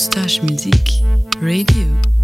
Moustache music Radio.